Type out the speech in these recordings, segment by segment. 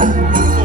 哦。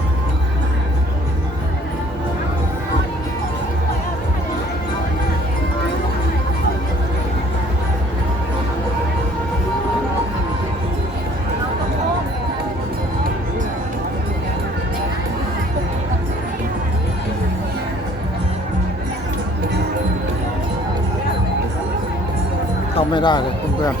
เข้าไม่ได้เลยเพื่อนๆ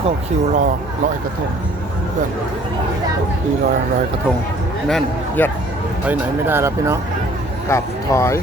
เข้าคิวรอรอยกระทงเพื่อนทีรอยรอยกระทง แน่นยัดไปไหนไม่ได้แล้วพี่น้องกลับถอย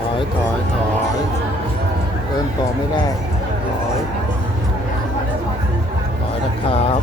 ถอยถอยถอย ดินต่อไม่ได้ถอยถอยนะครับ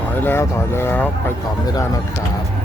ถอยแล้วถอยแล้วไปต่อไม่ได้นะครับ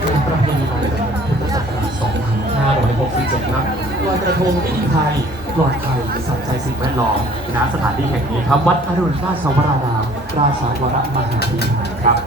สู่ประเพณีลอยกระทงพุทธศักราช2567ครับลอยกระทงวิถีไทยปลอดภัยส่ใจสิ่งแวดล้อมณสถานที่แห่งนี้ครับ วัดอรุณราชวรารามราชวรมหาวิหารครับ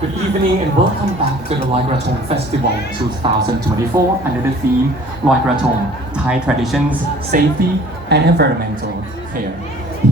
Good evening and welcome back to the Loi Krathong Festival 2024 under the theme Loi Krathong Thai Traditions, Safety and Environmental Care.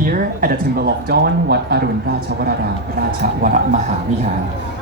Here at the Temple of Dawn, Wat Arun Rachawararam, Rachawara Mahavihar.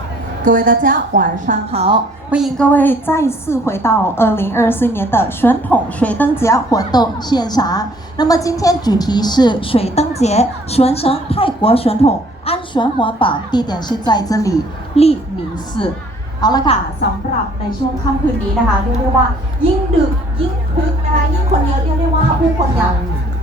各位大家晚上好，欢迎各位再次回到二零二四年的传统水灯节活动现场。那么今天主题是水灯节，传承泰国传统，安全环保，地点是在这里利民寺。เอาละค่ะสำหรับในช่วงค่ำคืนนี้นะคะเรียกได้ว่า ยิ่งดึกยิ่งคึกนะคะยิ่งคนเยอะเรียกได้ว่าผู้คนอย่าง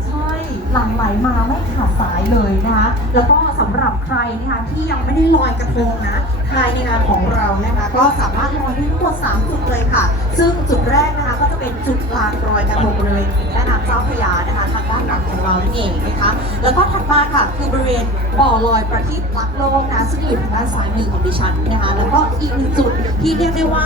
ใช่หลั่งไหลมาไม่ขาดสาย เลยนะคะ แล้วก็สำหรับใครนะคะที่ยังไม่ได้ลอยกระทงนะใครในงานของเรานะคะ ก็สามารถลอยได้ทั้งหมด3จุดเลยค่ะ ซึ่งจุดแรกนะคะก็จะเป็นจุดลานลอยกระทงบริเวณแม่น้ำเจ้าพระยานะคะทางด้านหลังของเรานั่นเองนะคะแล้วก็ถัดมาค่ะคือบริเวณบ่อลอยประทีปรักโลกนะซึ่งอยู่ทางด้านซ้ายมือของดิฉันนะคะ แล้วก็อีกหนึ่งจุด ที่เรียกได้ว่า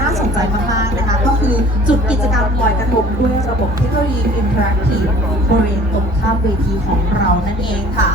น่าสนใจมากๆนะคะ ก็คือจุดกิจกรรมลอยกระทงด้วยระบบเทคโนโลยีอินเทอร์แอคทีฟบริเวณตรงข้ามเวทีของเรานั่นเองค่ะ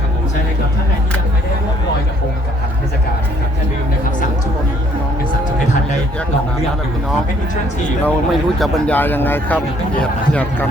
ครับผมใช่เลยครับท่านใดที่ยังไม่ได้ร่วมลอยกระทงกับทางเทศกาลนะครับอย่าลืมนะครับสามจุดนี้เป็นสามจุดให้ท่านได้ลองเลือกดูนะครับเป็นอินเทอร์ทีเราไม่รู้จะบรรยายยังไงครับเหยียดเหยียดกัน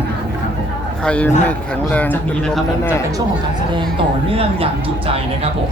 ใครไม่แข็งแรงจะเป็มีนลนะมครับผมแน่จะเป็นช่วงของการแสดงต่อเนื่องอย่างจุใจนะครับผม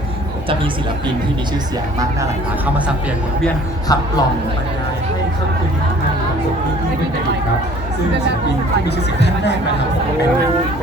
จะมีศิลปินที่มีชื่อเสียงมากหน้าหลายตาเข้ามาสับเปลี่ยนหมุนเวียนขับกล่อมบรรยายให้ค่ำคืนนี้มีความสุขยิ่งขึ้นไปอีกครับ ซึ่งศิลปินที่มีชื่อเสียงท่านแรกนะครับผมเป็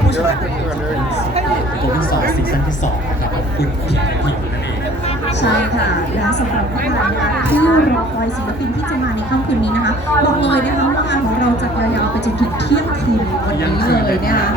นผู้ชายตัวที่สองซีซั่นที่สองนะครับคุณเขียนผิวนั่นเองใช่ค่ะและสำหรับท่านใดนคะที่รอคอยศิลปินที่จะมาในค่ำคืนนี้นะคะบอกเลยนะคะว่างานของเราจะยาวๆไปจนถึงเที่ยงคืนวันนี้เลยนะคะ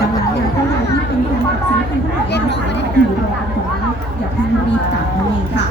ดังนั้นเนี่ยท่านใดที่เป็นแฟนคลับศิลปินท่านไหนนะคะอยู่รอกัน ก่อนนะอย่าเพิ่งรีบกลับนั่นเองค่ะ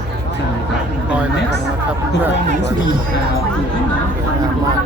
ๆลอยกระทงนะครับเพื่อนสวยงามมาก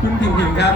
คุณผิงผิงครับ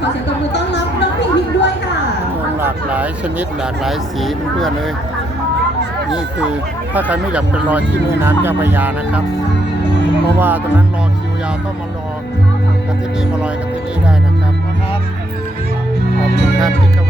ขอเสียงตบมือต้อนรับน้องพิงพิงด้วยค่ะหลากหลายชนิดหลากหลายสีเพื่อนๆเลยนี่คือถ้าใครไม่อยากเป็นรอยที่แม่น้ำเจ้าพระยานะครับ เพราะว่าตอนนั้นรอคิวยาวต้องมารอกันที่นี่มาลอยกันที่นี่ได้นะครับนะรับขอบคุณครับที่เข้